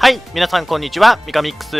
はい皆さんこんにちは。ミカミックス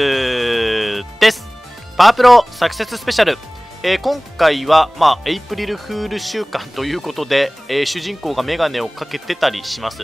です。パワープロサクセススペシャル、えー、今回は、まあ、エイプリルフール週間ということで、えー、主人公がメガネをかけてたりします、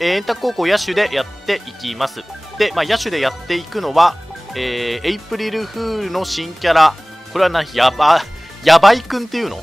えー、エンタ高校野手でやっていきます。で、まあ、野手でやっていくのは、えエイプリルフールの新キャラ。これは何？やばやばいくんっていうの？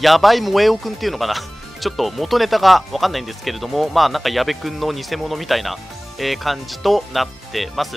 やばい萌えおくんっていうのかな？ちょっと元ネタがわかんないんですけれども、まあなんか矢部くんの偽物みたいな、え、感じとなってます。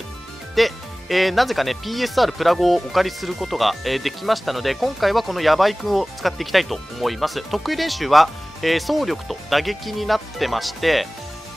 で、えー、なぜかね PSR プラゴをお借りすることが、えー、できましたので今回はこのヤバイくんを使っていきたいと思います。得意練習は、えー、走力と打撃になってまして、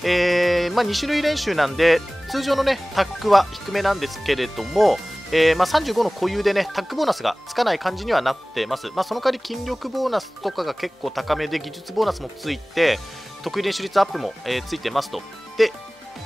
えまあ、2種類練習なんで通常のねタックは低めなんですけれどもえ、まあ、35の固有でねタックボーナスがつかない感じにはなってます、まあ、その代わり筋力ボーナスとかが結構高めで技術ボーナスもついて得意練習率アップも、えー、ついてますと。で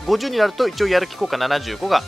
50になると一応やる気効果75が、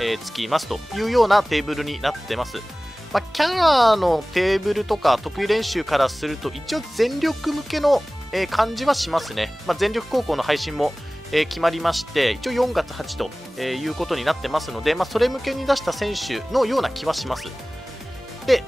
え、つきますというようなテーブルになってます、まあ、キャラのテーブルとか得意練習からすると一応全力向けの、え感じはしますね、ま全力高校の配信もえ、決まりまして一応4月8と、え、いうことになってますので、まあ、それ向けに出した選手のような気はします。で、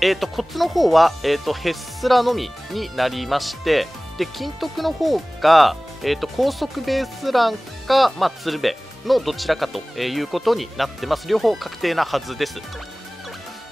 えーと、コツの方は、えーと、ヘッスラのみになりましてで金徳の方が、えーと、高速ベースランか、まあ、鶴瓶のどちらかということになってます。両方確定なはずです。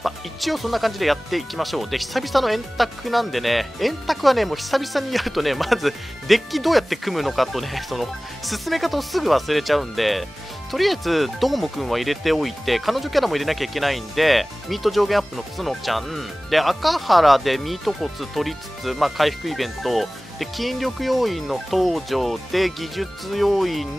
まあ、一応そんな感じでやっていきましょう。で久々の円卓なんでね円卓はねもう久々にやるとねまずデッキどうやって組むのかとね その進め方をすぐ忘れちゃうんでとりあえずどーもくんは入れておいて彼女キャラも入れなきゃいけないんでミート上限アップの角ちゃん。で赤原でミート骨取りつつ、まあ、回復イベントで筋力要員の登場で技術要員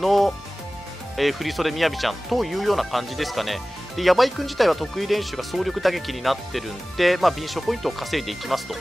の、えー、振り袖みやびちゃんというような感じですかね。でヤバイ君自体は得意練習が総力打撃になってるんで、まあ、敏捷ポイントを稼いでいきますと。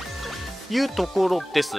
いうところです。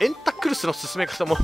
エンタックルスの進め方も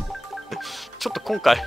ちょっと今回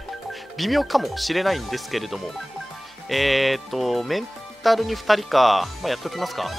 微妙かもしれないんですけれども。えっ、ー、とメンタルに2人か、まあ、やっておきますか。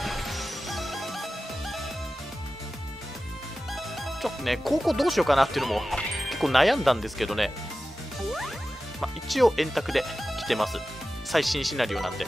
ちょっとね高校どうしようかなっていうのも結構悩んだんですけどね、まあ、一応円卓で来てます最新シナリオなんで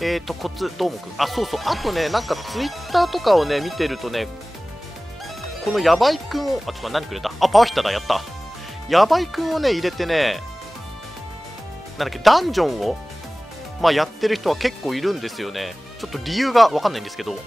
えーと、コツ、どーもくん。あ、そうそう。あとね、なんかツイッターとかをね、見てるとね、このヤバイくんを、あ、ちょっと何くれた？あ、パワーヒッターだ、やった。ヤバイくんをね、入れてね、なんだっけ、ダンジョンを、まあ、やってる人は結構いるんですよね。ちょっと理由がわかんないんですけど、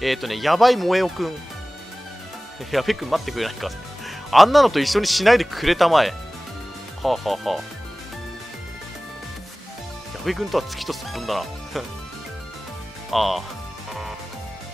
えっ、ー、とね、ヤバい萌えおくん。ヤベくん待ってくれないか。あんなのと一緒にしないでくれたまえ。はあはあはあ。矢部君とは月とすっぽんだな。ああ。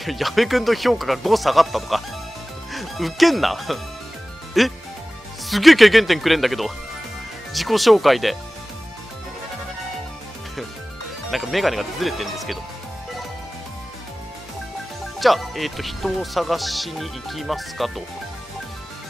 矢部君と評価が5下がったとか。ウケんな。え？すげえ経験点くれんだけど。自己紹介で。なんかメガネがずれてんですけど。じゃあ、えっ、ー、と、人を探しに行きますかと。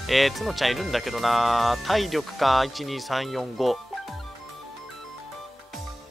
えー、角ちゃんいるんだけどな。体力か、12345。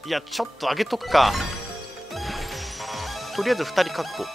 いやちょっと上げとくか。とりあえず2人確保。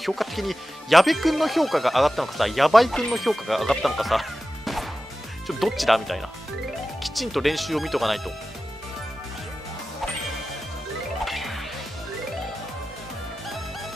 評価的に矢部君の評価が上がったのかさ。ヤバい君の評価が上がったのかさ。ちょっとどっちだ？みたいな。きちんと練習を見とかないと。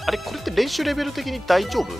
あれこれって練習レベル的に大丈夫？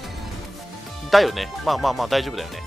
だよね。まあまあまあ大丈夫だよね。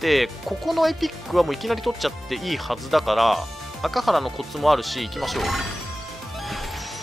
でここのエピックはもういきなり取っちゃっていいはずだから赤原のコツもあるし行きましょう。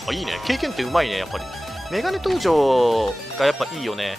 あいいね。経験ってうまいねやっぱり。メガネ登場がやっぱいいよね。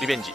リベンジ。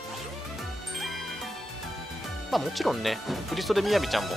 まあもちろんね振り袖みやびちゃんも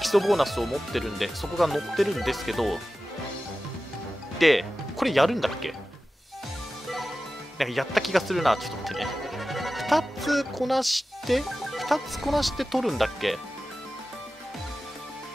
基礎ボーナスを持ってるんでそこが乗ってるんですけどでこれやるんだっけ？なんかやった気がするなちょっと待ってね。2つこなして2つこなして取るんだっけ？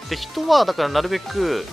で人はだからなるべく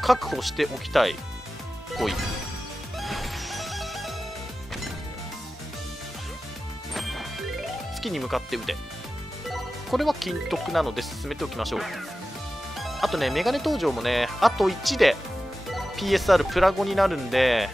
確保しておきたい。ほい。月に向かって腕これは金徳なので進めておきましょう。あとねメガネ登場もねあと1で PSR プラ5になるんで、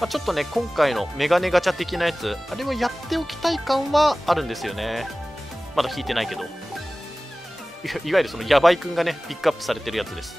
まあ、ちょっとね今回のメガネガチャ的なやつあれはやっておきたい感はあるんですよね。まだ引いてないけど。いわゆるそのヤバイくんがねピックアップされてるやつです。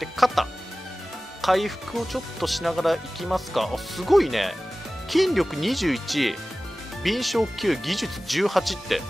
で肩。回復をちょっとしながらいきますか。あすごいね。筋力21敏捷9技術18って。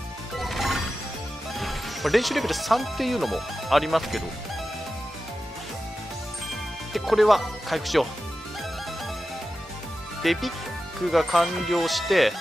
練習レベル3っていうのもありますけど。これは回復しよう。でピックが完了して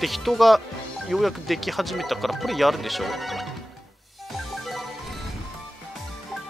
で人がようやくでき始めたからこれやるでしょ？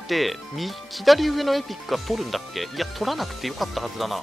で左上のエピックは取るんだっけ？いや取らなくてよかったはずだな。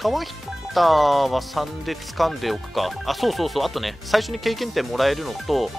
川北は3で掴んでおくか。あそうそうそう。あとね最初に経験点もらえるのと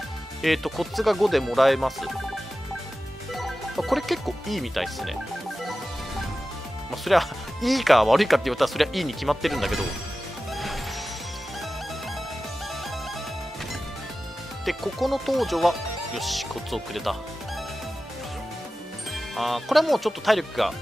えっ、ー、とコツが5でもらえます。これ結構いいみたいですね。まあそりゃいいか悪いかって言われたらそりゃいいに決まってるんだけど。でここの登場はよしコツをくれた。あこれはもうちょっと体力が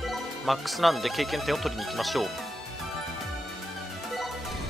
マックスなんで経験点を取りに行きましょう。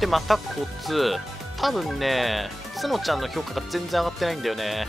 でまたコツ。多分ね角ちゃんの評価が全然上がってないんだよね。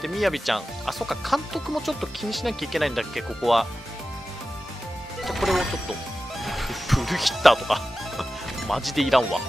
でみやびちゃん。あそっか監督もちょっと気にしなきゃいけないんだっけここは。でこれをちょっと。プルヒッターとか。マジでいらんわ。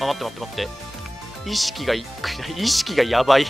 あ待って待って待って。意識がい 意識がやばい。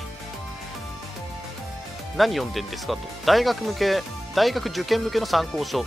何読んでんですかと。大学向け大学受験向けの参考書。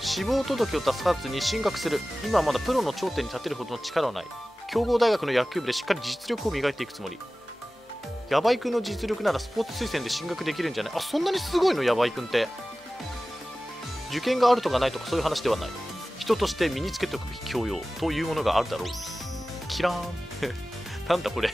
志望届を出さずに進学する。今はまだプロの頂点に立てるほどの力はない。強豪大学の野球部でしっかり実力を磨いていくつもり。ヤバイ君の実力ならスポーツ推薦で進学できるんじゃない？あそんなにすごいの？ヤバイ君って。受験があるとかないとかそういう話ではない。人として身につけておくべき教養というものがあるだろう。キラーン。なんだこれ。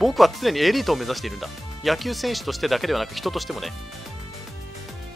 僕は常にエリートを目指しているんだ。野球選手としてだけではなく人としてもね。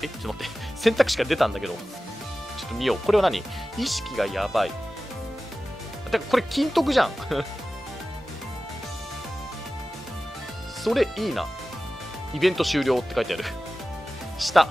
えちょっと待って。選択肢が出たんだけど。ちょっと見よう。これは何？意識がやばい。だこれ金徳じゃん。それいいな。イベント終了って書いてある。下。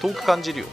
遠く感じるよ。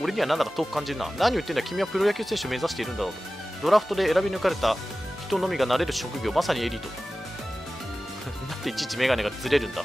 俺にはなんだか遠く感じるな。何を言ってんだ。君はプロ野球選手を目指しているんだろうと。ドラフトで選び抜かれた。人のみがなれる職業。まさにエリート。なんでいちいちメガネがずれるんだ。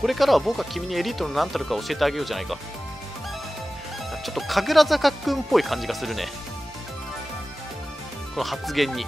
これからは僕は君にエリートの何たるか教えてあげようじゃないか。ちょっと神楽坂くんっぽい感じがするね。この発言に。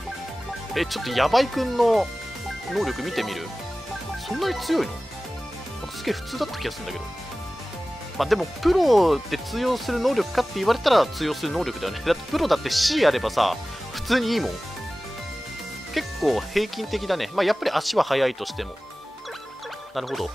えちょっとヤバイくんの能力見てみる？そんなに強いの？なんかすげえ普通だった気がするんだけど。まあでもプロで通用する能力かって言われたら通用する能力だよね。だってプロだって C やればさ普通にいいもん。結構平均的だね。まあやっぱり足は速いとしても。なるほど。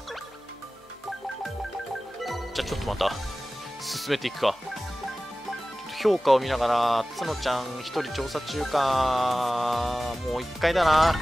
じゃあちょっとまた進めていくか。評価を見ながら角ちゃん1人調査中かもう1回だな。あ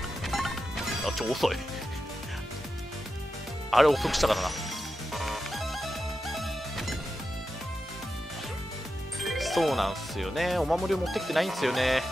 ちょ遅い。あれ遅くしたからな。そうなんすよね。お守りを持ってきてないんですよね。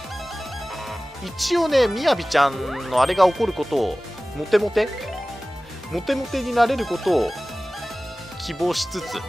一応ねみやびちゃんのあれが起こることをモテモテ？モテモテになれることを希望しつつ。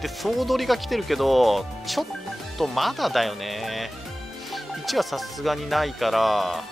で総取りが来てるけどちょっとまだだよね。1はさすがにないから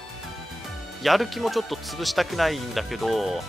やる気もちょっと潰したくないんだけど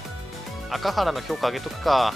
赤原の評価上げとくか。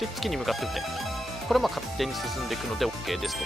で月に向かってって。これは勝手に進んでいくので OK ですと。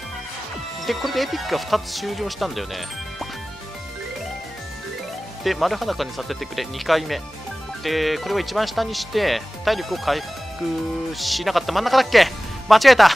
でこれでエピックが2つ終了したんだよね。で丸裸にさせてくれ。2回目。でこれを一番下にして体力を回復しなかった真ん中だっけ？間違えた。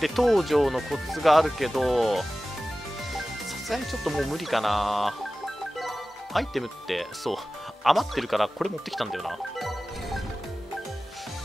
で登場のコツがあるけどさすがにちょっともう無理かな。アイテムってそう余ってるからこれ持ってきたんだよな。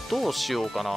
どうしようかな。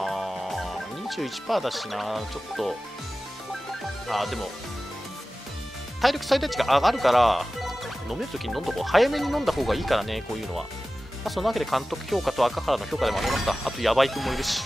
21%だしなちょっと。あでも体力最大値が上がるから飲めるときに飲んどこう。早めに飲んだ方がいいからねこういうのは、あ、そのわけで監督評価と赤原の評価でもありますか？あとヤバイ君もいるし。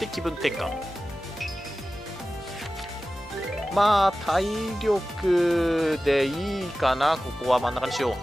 で気分転換。まあ体力でいいかな。ここは真ん中にしよ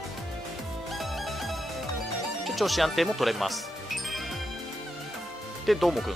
う。ちょ調子安定も取れます。でどーもくん。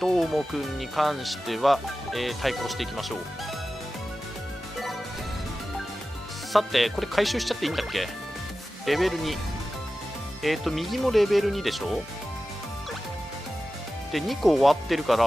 どーもくんに関しては、えー、対抗していきましょう。さてこれ回収しちゃっていいんだっけ？レベル2えっ、ー、と右もレベル2でしょ？で2個終わってるから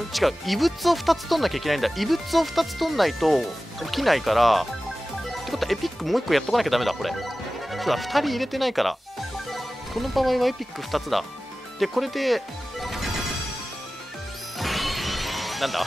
ん？違う異物を2つ取んなきゃいけないんだ。異物を2つ取んないと起きないからってことはエピックもう1個やっとかなきゃダメだこれ。そうだ2人入れてないから。この場合はエピック2つだ。でこれでなんだ？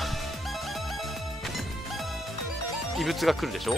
異物が来るでしょ？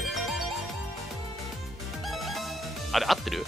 あれ合ってる？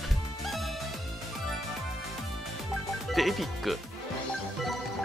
でエピック。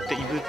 で異物。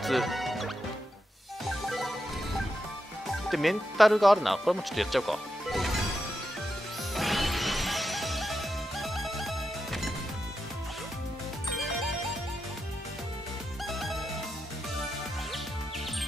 でメンタルがあるな。これもちょっとやっちゃうか。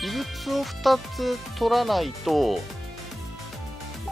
異物を2つ取らないと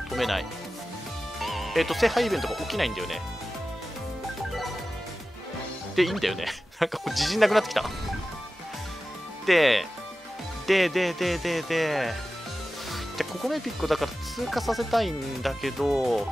止めない。えっ、ー、と聖杯イベントが起きないんだよね。でいいんだよね。なんかもう自信なくなってきた。でででででででここのエピックだから通過させたいんだけど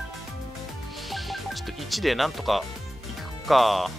ちょっと1でなんとかいくか。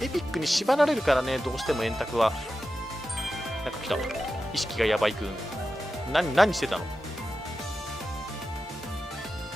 エピックに縛られるからねどうしても円卓は。なんか来た。意識がやばいくん。何何してたの？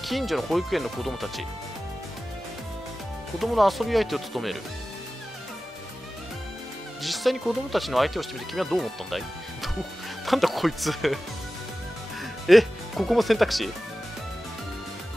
近所の保育園の子供たち。子供の遊び相手を務める。実際に子供たちの相手をしてみて君はどう思ったんだい？なんだこいつ。えここも選択肢？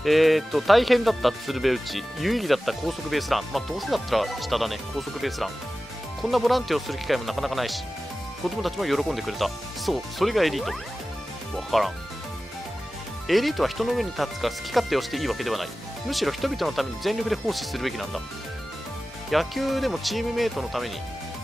えっ、と大変だった鶴瓶打ち。有意義だった高速ベースラン。まあどうせだったら下だね。高速ベースラン。こんなボランティアをする機会もなかなかないし。子供たちも喜んでくれた。そう。それがエリート。わからん。エリートは人の上に立つか好き勝手をしていいわけではない。むしろ人々のために全力で奉仕するべきなんだ。野球でもチームメイトのために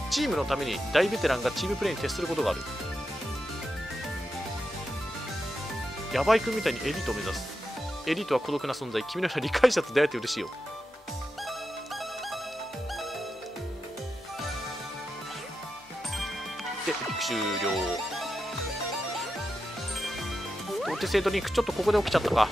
チームのために大ベテランがチームプレーに徹することがある。ヤバイ君みたいにエリートを目指す。エリートは孤独な存在。君のような理解者と出会えて嬉しいよ終了。お手製ドリンクちょっとここで起きちゃったか、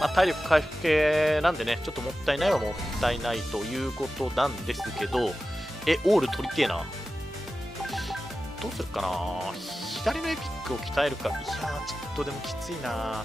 まあ、体力回復系なんでねちょっともったいないはもったいないということなんですけど。えオール取りてえな。どうするかな。左のエピックを鍛えるか。いやーちょっとでもきついな。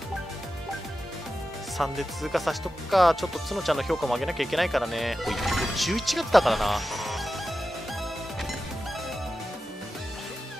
3で通過さしとくか。ちょっと角ちゃんの評価も上げなきゃいけないからね。おい11月だからな。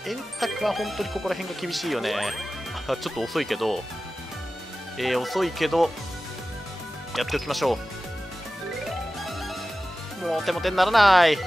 円卓は本当にここら辺が厳しいよね ちょっと遅いけど、えー、遅いけど、やっておきましょう。もう手も手にならない。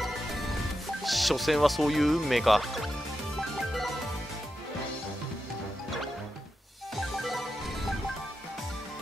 所詮はそういう運命か。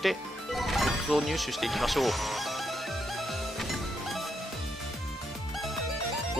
で、グッを入手していきましょう。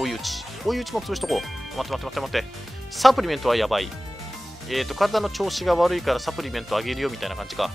追い打ち。追い打ちも潰しとこう。待って待って待って待って。サプリメントはやばい。えーと、体の調子が悪いからサプリメントあげるよみたいな感じか。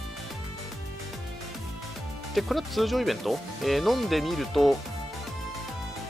で、これは通常イベント、えー、飲んでみると、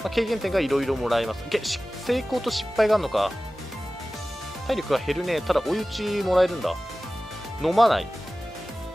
まあ、経験点がいろいろもらえます。成功と失敗があるのか？体力が減るね。ただ、追い打ちもらえるんだ。飲まない。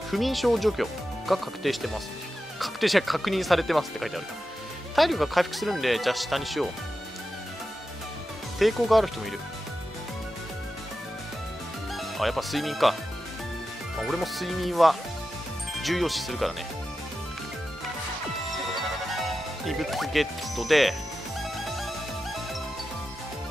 不眠症除去が確定してます。確定して確認されてますって書いてある。体力が回復するんで、じゃあ下にしよう。抵抗がある人もいる。あやっぱ睡眠か、まあ、俺も睡眠は重要視するからね。異物ゲットで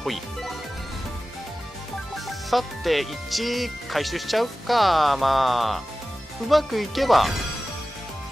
ほい。さて1回収しちゃうか。まあうまくいけば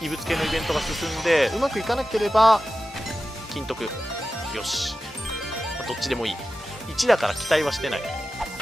異物系のイベントが進んでうまくいかなければ金徳よし。どっちでもいい。1だから期待はしてない。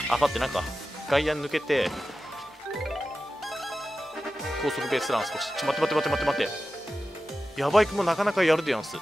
あ待ってなんか外野抜けて高速ベースラン少し。ちょ待って待って待って待って。待ってヤバイクもなかなかやるでやんす。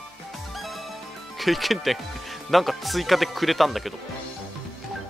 経験点。なんか追加でくれたんだけど。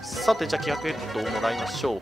さてじゃあ気迫ヘッドをもらいましょう。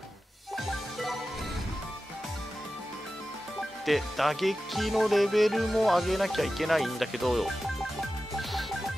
で打撃のレベルも上げなきゃいけないんだけど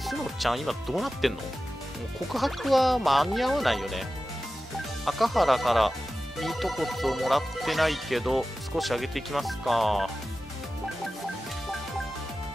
角ちゃん今どうなってんの？もう告白は間に合わないよね。赤原からミート骨をもらってないけど少し上げていきますか。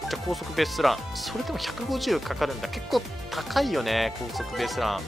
じゃ高速ベースラン。それでも150かかるんだ。結構高いよね高速ベースラン。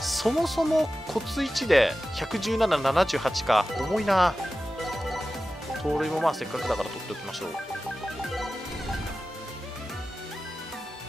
そもそも骨1で11778か。重いな。盗塁もまあせっかくだから取っておきましょう。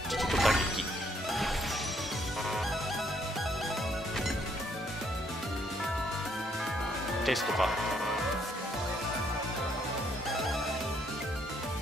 ちょっと打撃テストか。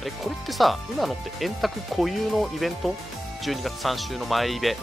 あれこれってさ今のって円卓固有のイベント？12月3週の前イベ。って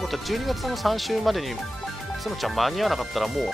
ことは12月の3週までに角ちゃん間に合わなかったらもう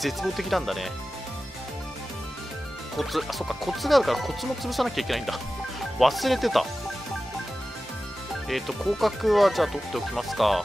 絶望的なんだね。コツあそっかコツがあるからコツも潰さなきゃいけないんだ。忘れてた。えっ、ー、と広角はじゃあ取っておきますか。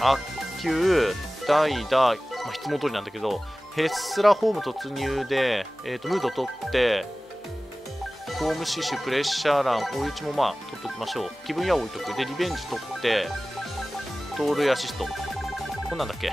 悪球代打、まあ、質問通りなんだけどヘッスラホーム突入で、えーと、ムード取ってホーム死守プレッシャーラン追い打ちもまあ取っておきましょう。気分屋置いとく。でリベンジ取って盗塁アシスト。こんなんだっけ？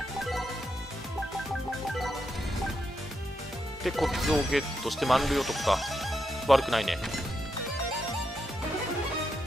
でコツをゲットして満塁男か悪くないね。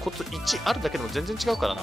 コツ1あるだけでも全然違うからな。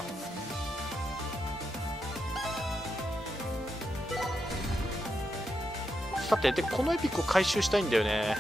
さてでこのエピックを回収したいんだよね。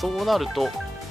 そうなると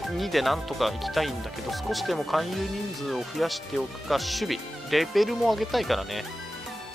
2でなんとかいきたいんだけど少しでも勧誘人数を増やしておくか守備。レベルも上げたいからね。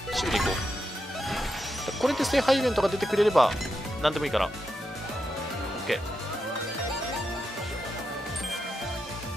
守備でいこう。これで聖杯イベントが出てくれれば何でもいいから。OK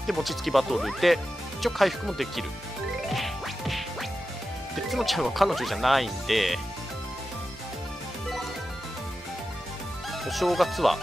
で餅つきバトルで一応回復もできる。でつのちゃんは彼女じゃないんでお正月は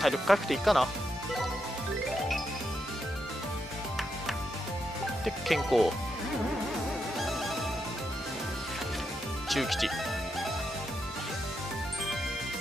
体力回復でいいかな。で健康。中吉。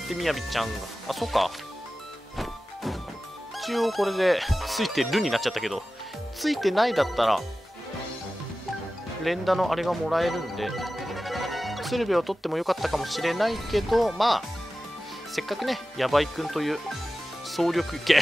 でみやびちゃんが。あそうか。一応これでついてるになっちゃったけどついてないだったら連打のあれがもらえるんで鶴瓶を取ってもよかったかもしれないけどまあせっかくねヤバイくんという総力系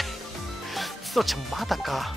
つ のちゃんまだか。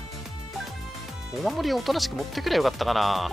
お守りをおとなしく持ってくればよかったかな。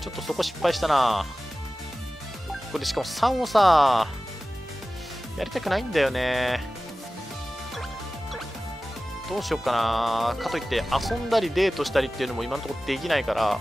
ちょっとそこ失敗したな。これしかも3をさやりたくないんだよね。どうしようかな。かといって遊んだりデートしたりっていうのも今のところできないから。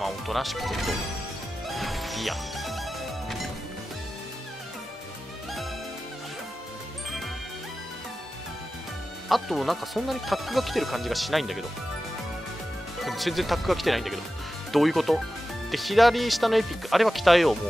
まあおとなしくちょっといいや。あとなんかそんなにタックが来てる感じがしないんだけど。全然タックが来てないんだけど。どういうこと？で左下のエピック。あれは鍛えようもう。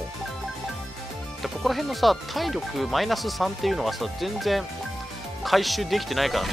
でここら辺のさ体力マイナス3っていうのがさ全然回収できてないからね。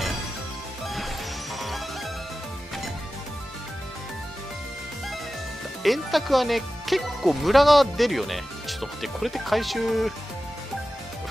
円卓はね結構ムラが出るよね。ちょっと待ってこれで回収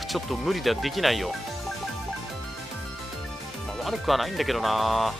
ちょっと無理ではできないよ、悪くはないんだけどな。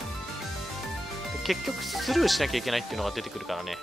結局スルーしなきゃいけないっていうのが出てくるからね。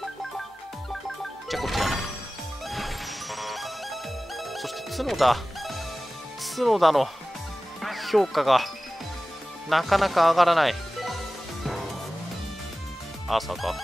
じゃあこっちだな。そして角田。角田の評価がなかなか上がらない。朝か。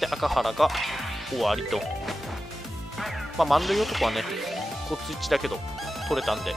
で赤原が終わりと。まあ満塁男はねコツ1だけど取れたんで。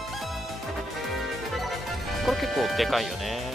これ結構でかいよね。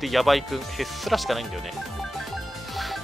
でヤバいくんへっすらしかないんだよね。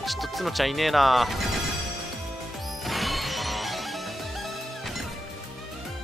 ちょっと角ちゃんいねえな。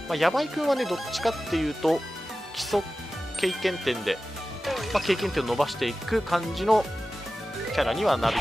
まあ、ヤバイ君はねどっちかっていうと基礎経験点で、まあ、経験点を伸ばしていく感じのキャラにはなる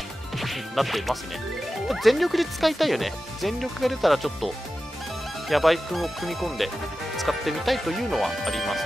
なってますね。全力で使いたいよね。全力が出たらちょっとヤバイ君を組み込んで使ってみたいというのはあります。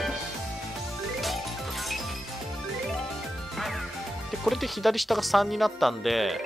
でこれで左下が3になったんで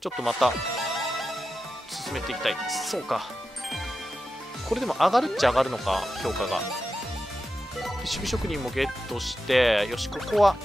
ちょっとまた進めていきたい。そうか。これでも上がるっちゃ上がるのか評価が。守備職人もゲットしてよしここは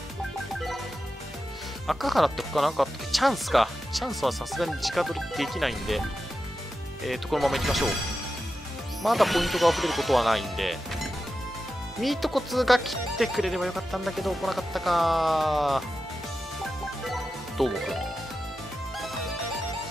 赤原って他なんかあったっけ？チャンスか。チャンスはさすがに直取りできないんでえーとこのままいきましょう。まだポイントが溢れることはないんで。ミートコツが切ってくれればよかったんだけど来なかったか。どうもくん。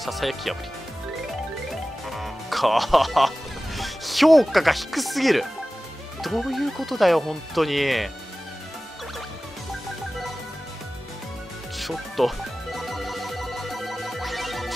ささやき破り。か。評価が低すぎる。どういうことだよ本当に。ちょっと。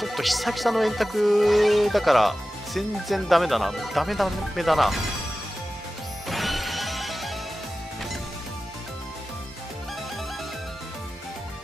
ちょっと久々の円卓だから全然ダメだな。ダメダメだな。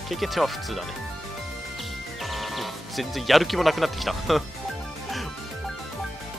経験点は普通だね。全然やる気もなくなってきた。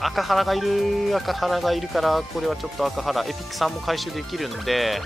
赤原がいる赤原がいるからこれはちょっと赤原エピックさんも回収できるんで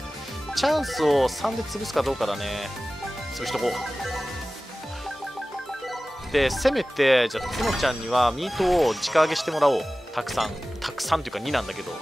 チャンスを3で潰すかどうかだね。潰しとこう。でせめてじゃあつのちゃんにはミートを直揚げしてもらおう。たくさん。たくさんというか2なんだけど。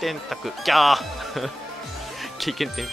電卓。ギャー。経験点。で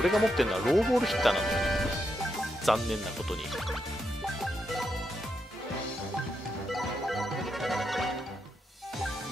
俺が持ってるのはローボールヒッターなんだよね。残念なことに。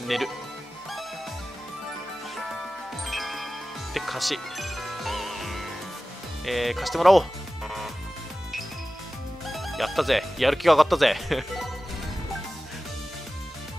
寝る。で貸し。えー、貸してもらおう。やったぜ。やる気が上がったぜ。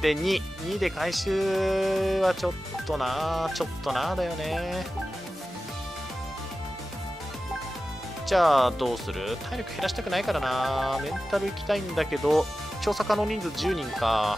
で22で回収はちょっとな。ちょっとなだよね。じゃあどうする？体力減らしたくないからな。メンタル行きたいんだけど調査可能人数10人か。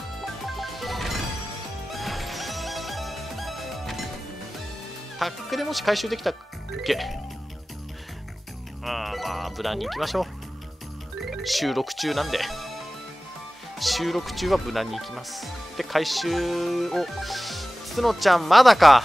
タックでもし回収できたっけ？あまあ無難に行きましょう。収録中なんで。収録中は無難に行きます。で回収をつのちゃんまだか。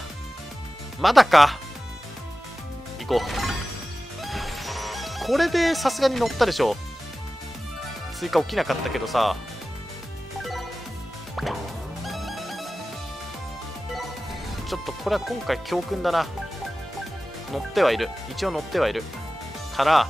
まだか。行こう。これでさすがに乗ったでしょ。追加起きなかったけどさ。ちょっとこれは今回教訓だな。乗ってはいる。一応乗ってはいる。から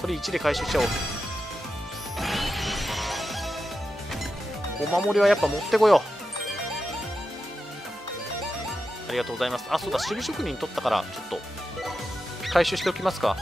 これ1で回収しちゃおう。お守りはやっぱ持ってこよう。ありがとうございます。あそうだ守備職人取ったからちょっと回収しておきますか。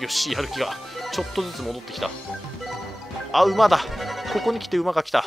よしやる気が。ちょっとずつ戻ってきた。あ馬だ。ここに来て馬が来た。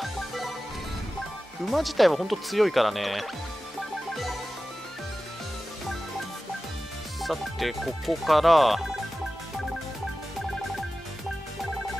馬自体は本当強いからね。さてここから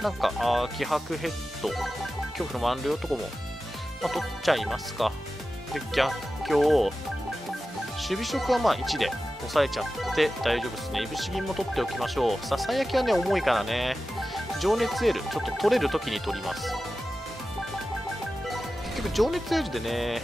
なんかあ気迫ヘッド。恐怖の満了とこも、まあ、取っちゃいますか。で逆境。守備職はまあ1で抑えちゃって大丈夫ですね。いぶし銀も取っておきましょう。ささやきはね重いからね。情熱エールちょっと取れる時に取ります。局情熱エールでね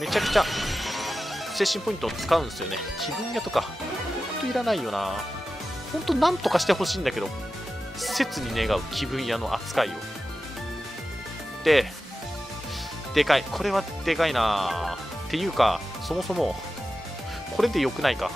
めちゃくちゃ精神ポイントを使うんですよね。気分屋とかほんといらないよな。ほんとなんとかしてほしいんだけど切に願う気分屋の扱いを。ででかいこれはでかいな。っていうかそもそもこれで良くないか。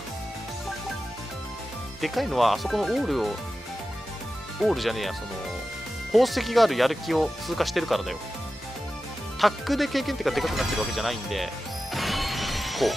でかいのはあそこのオールをオールじゃねえやその宝石があるやる気を通過してるからだよ。タックで経験値がでかくなってるわけじゃないんで。こう。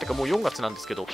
てかもう4月なんですけど。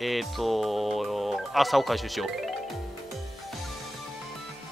えっ、ー、と朝を回収しよう。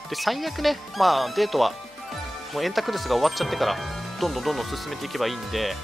で最悪ね、まあ、デートはもうエンタクルスが終わっちゃってからどんどんどんどん進めていけばいいんで。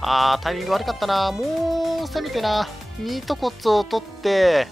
あータイミング悪かったなもうせめてなミート骨を取って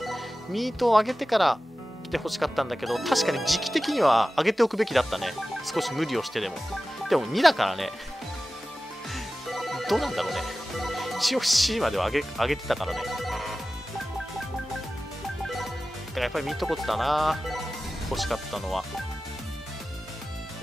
ミートを上げてから来てほしかったんだけど確かに時期的には上げておくべきだったね。少し無理をしてでも。でも2だからね。どうなんだろうね。一応 C までは上げ上げてたからね。だからやっぱりミートコツだな。欲しかったのは。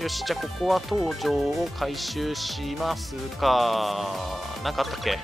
よしじゃあここは東条を回収しますか。何かあったっけ？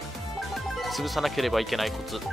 潰さなければいけないコツ。こ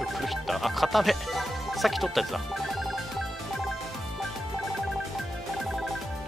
れプルヒッター？あ固め。さっき取ったやつだ。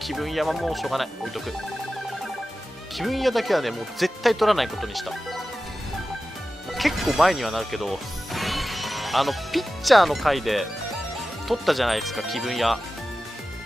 気分屋はもうしょうがない。置いとく。気分屋だけはねもう絶対取らないことにした。結構前にはなるけどあのピッチャーの回で取ったじゃないですか気分屋。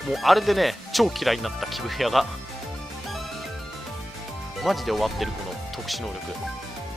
もうあれでね超嫌いになった気分屋が。マジで終わってるこの。特殊能力。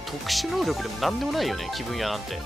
特殊能力でも何でもないよね気分屋なんて。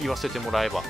言わせてもらえば。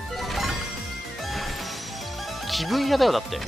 気分屋だよだって。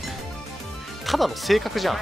ただの性格じゃん。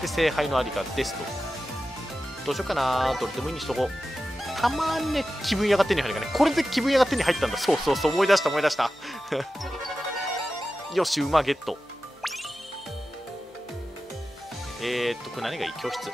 で聖杯のありかですと。どうしようかなどれでもいいにしとこう。たまにね気分屋が手に入るからね。これで気分屋が手に入ったんだ。そうそうそう思い出した思い出した。よし馬ゲット。えー、っとこれ何がいい？教室。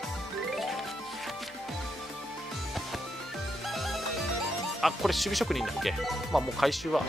あこれ守備職人だっけ？まあもう回収は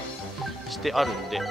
してあるんで。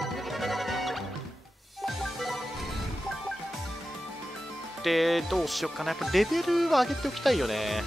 でどうしようかな。やっぱレベルは上げておきたいよね。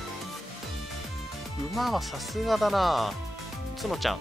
馬はさすがだな。角ちゃん。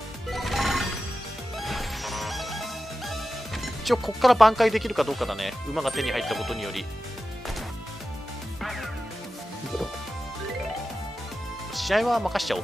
一応こっから挽回できるかどうかだね。馬が手に入ったことにより。試合は任しちゃおう。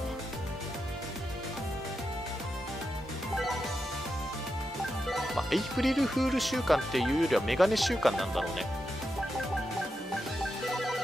まあ、エイプリルフール週間っていうよりはメガネ週間なんだろうね。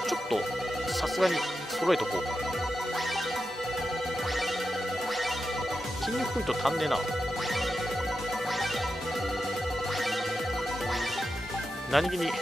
ちょっとさすがに揃えとこう。筋力ポイント足んねえな。何気に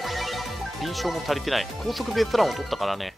臨床も足りてない。高速ベースランを取ったからね。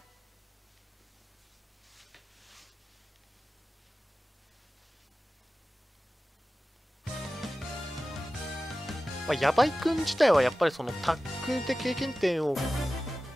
まあ、ヤバイ君自体はやっぱりそのタックで経験点を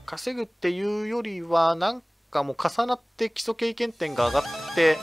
稼ぐっていうよりはなんかもう重なって基礎経験点が上がって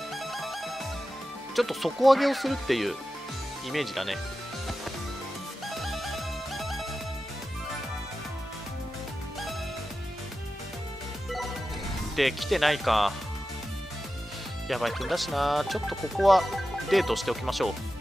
ちょっと底上げをするっていうイメージだね。で来てないか。やばい君だしな。ちょっとここはデートしておきましょう。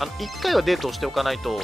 あの1回はデートをしておかないと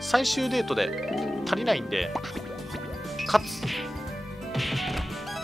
最終デートで足りないんでかつ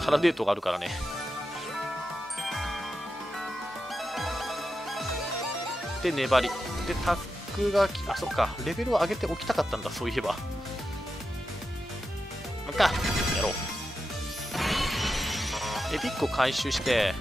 腹デートがあるからね。で粘り。でタックがあそっか。レベルを上げておきたかったんだそういえば。まかやろう。エピックを回収して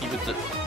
異物。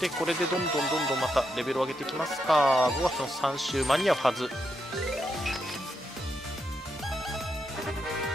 でこれでどんどんどんどんまたレベル上げていきますか。5月の3週間に合うはず。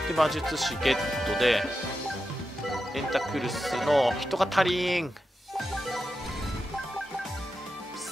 で魔術師ゲットでエンタクルスの人が足りん。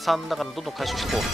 3だからどんどん回収していこ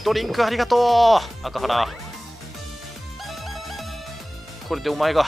う。ドリンクありがとう赤原。これでお前が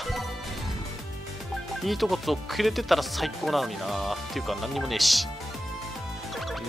いいとこをくれてたら最高なのになっていうか何にもねえし。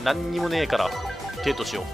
何にもねえからデートしよう。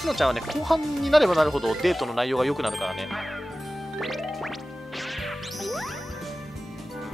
つのちゃんはね後半になればなるほどデートの内容が良くなるからね。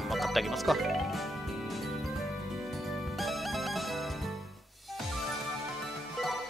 まあ買ってあげますか。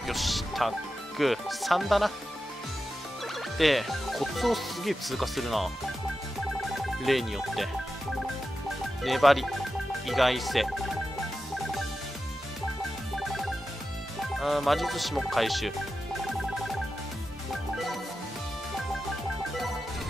よしタッグ3だな。でコツをすげえ通過するな。例によって。粘り意外性。あ魔術師も回収。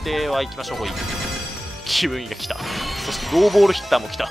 では行きましょうほい。気分が来た。そしてローボールヒッターも来た。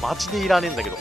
マジでいらねえんだけど。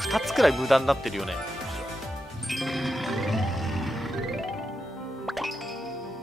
2つくらい無駄になってるよね。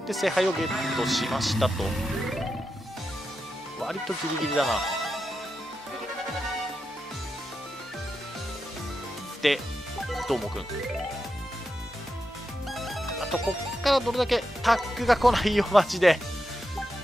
で聖杯をゲットしましたと。割とギリギリだな。でどーもくん。あとこっからどれだけタックが来ないよマジで。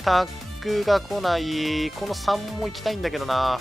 タックが来ない。この3も行きたいんだけどな。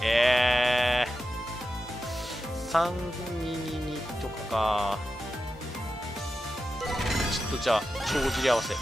えー、322とかか。とじゃあ帳尻合わせ。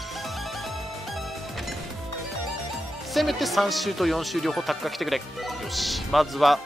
せめて3周と4周両方タックが来てくれ。よし。まずは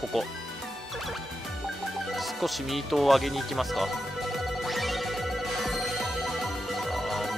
ここ。少しミートを上げに行きますか。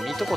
ミート骨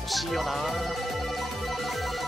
欲しいよな。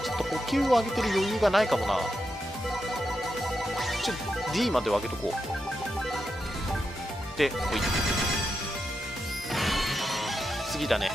ちょっと補給を上げてる余裕がないかもな。ちょっと D までを上げとこう。でほい。次だね。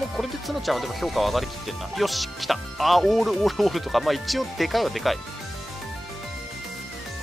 もうこれで角ちゃんはでも評価は上がりきってんな。よし来た。あーオールオールオールとか。まあ一応でかいはでかい。行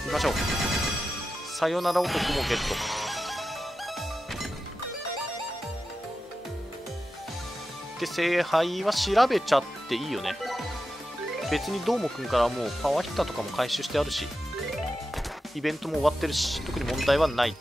きましょう。さよなら男もゲット。で聖杯は調べちゃっていいよね。別にどーもくんからもうパワーヒッターとかも回収してあるしイベントも終わってるし特に問題はない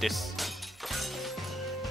です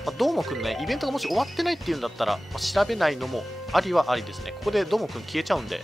まあ、どーもくんね、イベントがもし終わってないっていうんだったら、まあ、調べないのもありはありですね。ここでどーもくん消えちゃうんで。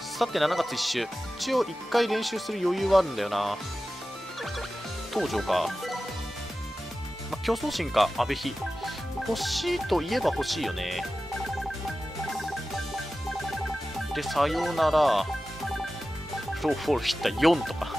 さて、7月1週。一応1回練習する余裕はあるんだよな。東条か。まあ、競争心か、阿部比。欲しいといえば欲しいよね。で、さようなら、ローフォールヒッター4とか。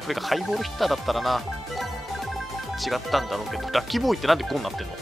これがハイボールヒッターだったらな。違ったんだろうけど。ラッキーボーイってなんで5になってんの？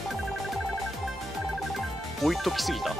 置いときすぎた。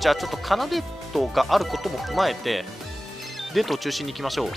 じゃあちょっとカナデートがあることも踏まえてデートを中心に行きましょう。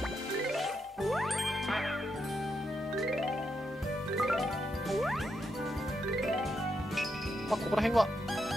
まあここら辺は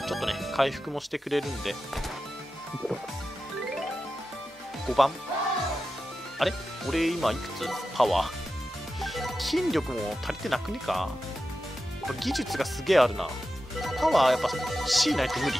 ちょっとね回復もしてくれるんで。5番？あれ？俺今いくつ？パワー。筋力も足りてなくねか？技術がすげえあるな。パワーやっぱ C ないと無理。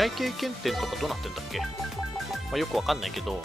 試合経験点とかどうなってんだっけ、まあ、よくわかんないけど。うん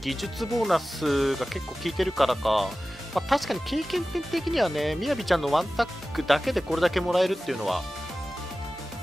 技術ボーナスが結構効いてるからか、まあ、確かに経験点的にはねみやびちゃんのワンタックだけでこれだけもらえるっていうのは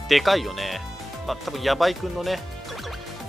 でかいよね。まあ多分ヤバイくんのね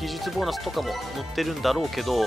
技術ボーナスとかも載ってるんだろうけど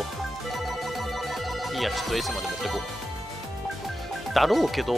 いいやちょっと S まで持ってこう。だろうけど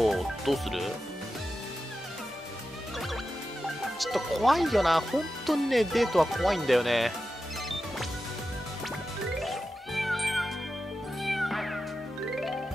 どうする？ょっと怖いよな。本当にねデートは怖いんだよね。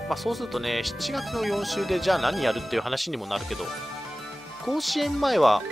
まあそうするとね7月の4週でじゃあ何やるっていう話にもなるけど甲子園前は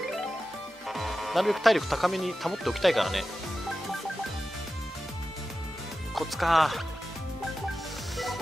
なるべく体力高めに保っておきたいからね。コツか。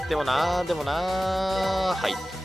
でもなでもなはい。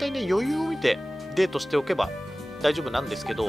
体ね余裕を見てデートしておけば大丈夫なんですけど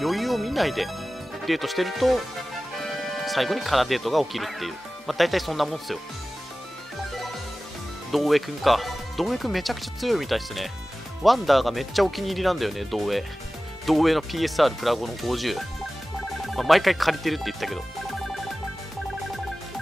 余裕を見ないでデートしてると最後にカラデートが起きるっていう、まあ、大体そんなもんっすよ。道江くんか。道江くんめちゃくちゃ強いみたいですね。ワンダーがめっちゃお気に入りなんだよね道江道江の PSR プラゴの50、まあ、毎回借りてるって言ったけど。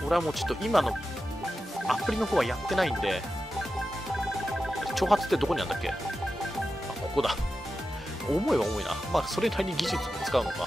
俺はもうちょっと今のアプリの方はやってないんで挑発ってどこにあんだっけ？あここだ。重いは重いな。まあそれなりに技術も使うのか。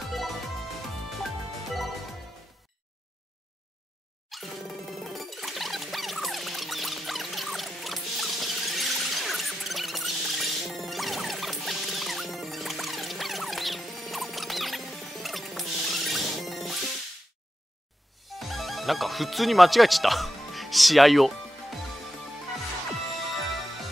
なんか普通に間違えちゃった。試合を。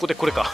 ここでこれか。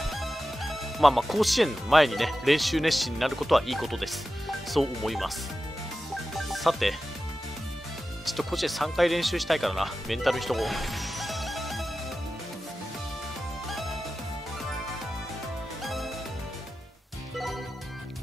まあまあ甲子園の前にね練習熱心になることはいいことです。そう思います。さてちょっと甲子園3回練習したいからなメンタルにしとこ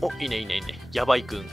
うおいいねいいねいいね。やばいくん。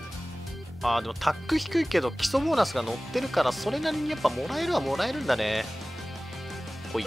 あーでもタック低いけど基礎ボーナスが乗ってるからそれなりにやっぱもらえるはもらえるんだね。ほい。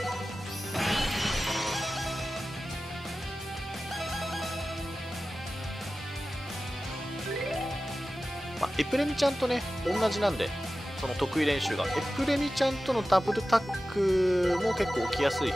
エプレミちゃんとね同じなんでその得意練習が。エプレミちゃんとのダブルタックも結構起きやすい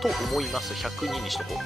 と思います。102にしとこう。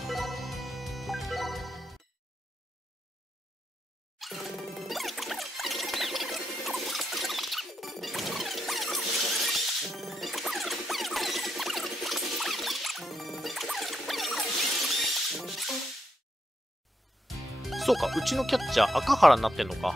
そうかうちのキャッチャー赤原になってんのか。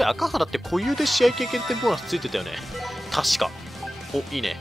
それ赤原って固有で試合経験点ボーナスついてたよね。確か。おいいね。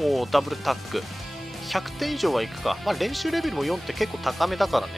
おおダブルタック。100点以上はいくか。まあ練習レベルも4って結構高めだからね。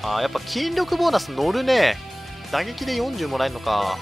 あーやっぱ筋力ボーナス乗るね。打撃で40もらえるのか。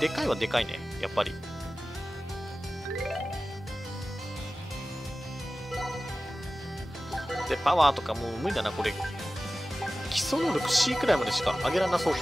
でかいはでかいねやっぱり。でパワーとかもう無理だなこれ。基礎能力 C くらいまでしか上げられなそう。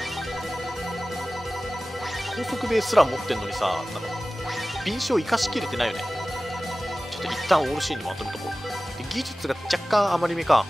高速ベースすら持ってんのにさなんか敏捷を生かしきれてないよね。ちょっと一旦オールシーンにまとめとこう。で技術が若干余り目か。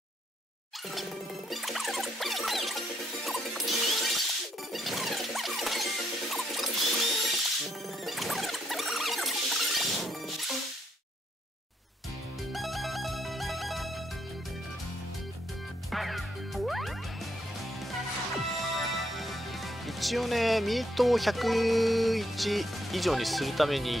101以上にするために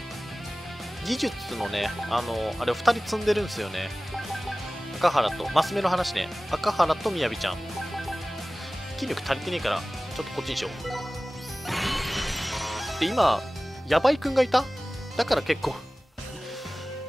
技術のねあのあれを2人積んでるんですよね。赤原とマス目の話ね。赤原とみやびちゃん。筋力足りてねえからちょっとこっちにしよう。で今ヤバイくんがいた？だから結構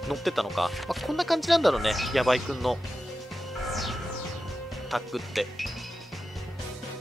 乗ってたのか、まあ、こんな感じなんだろうねヤバイくんの。タックって。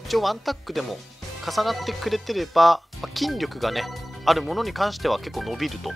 一応ワンタックでも重なってくれてれば、まあ筋力がねあるものに関しては結構伸びると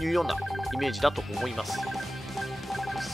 いうようなイメージだと思います。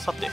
さて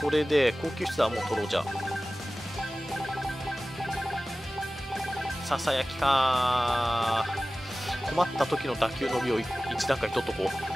それで高級室はもう取ろうじゃ。ささやきか困った時の打球伸びを一段階取っとこう。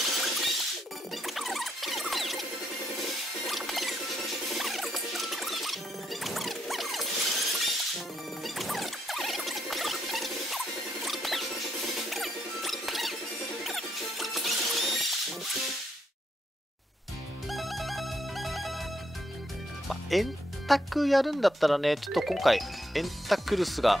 やるんだったらね、ちょっと今回、エンタクルスが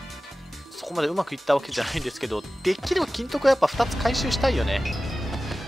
そこまでうまくいったわけじゃないんですけど、できれば金徳はやっぱ2つ回収したいよね。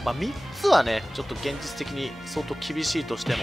まあ、3つはね、ちょっと現実的に相当厳しいとしても、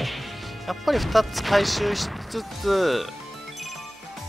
やっぱり2つ回収しつつ、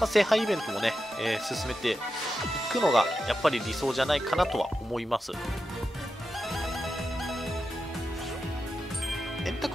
まあ、聖杯イベントもね、えー進めていくのがやっぱり理想じゃないかなとは思います。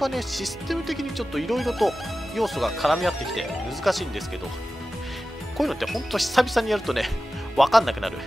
円卓はね、システム的にちょっといろいろと要素が絡み合ってきて難しいんですけど、こういうのって本当久々にやるとね、わかんなくなる。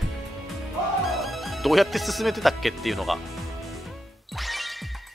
どうやって進めてたっけっていうのが。ま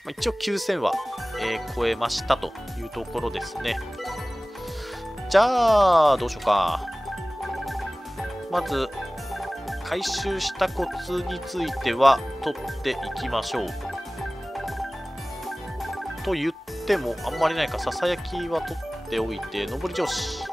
あ、一応9000は、えー超えましたというところですね。じゃあ、どうしようか。まず、回収したコツについては取っていきましょう。と言ってもあんまりないかささやきは取っておいて上り調子。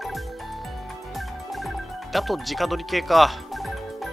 あと直取り系か。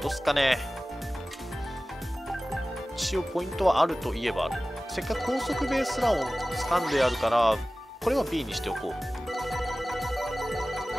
どうすかね。一応ポイントはあるといえばある。せっかく高速ベースランを掴んであるからこれは B にしておこう。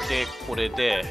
でこれで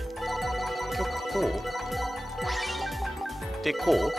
結局こう。でこう。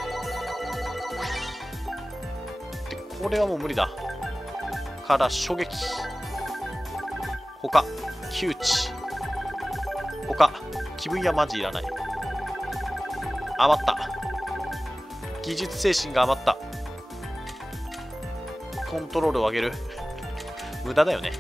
でこれはもう無理だ。から衝撃。他窮地他気分屋マジいらない。余った。技術精神が余った。コントロールを上げる。無駄だよね。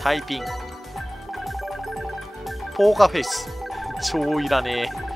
タイピン。ポーカーフェイス。超いらねえ。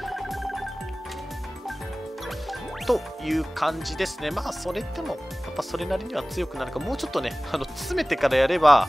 という感じですね。まあそれでもっぱそれなりには強くなるかもうちょっとねあの詰めてからやれば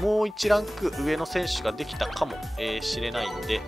もう1ランク上の選手ができたかもしれないんで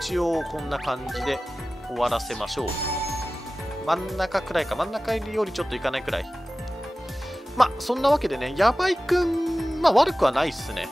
一応こんな感じで終わらせましょう。真ん中くらいか真ん中よりちょっといかないくらい。まあそんなわけでねヤバイくんまあ悪くはないっすね。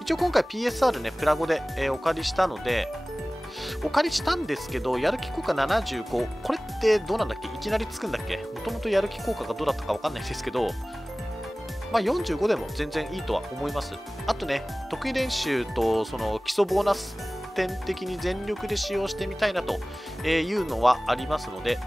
一応今回 PSR ねプラゴで、えー、お借りしたのでお借りしたんですけどやる気効果75これってどうなんだっけ？いきなりつくんだっけ？もともとやる気効果がどうだったかわかんないですけどまあ、45でも全然いいとは思います。あとね、得意練習とその基礎ボーナス点的に全力で使用してみたいなというのはありますので、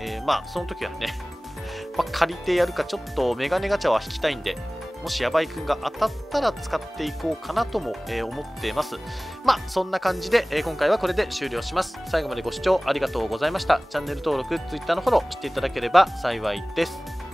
えー、まあその時はね ま借りてやるかちょっとメガネガチャは引きたいんでもしヤバイくんが当たったら使っていこうかなとも、え思っています。まあそんな感じで、え今回はこれで終了します。最後までご視聴ありがとうございました。チャンネル登録 Twitter のフォローしていただければ幸いです。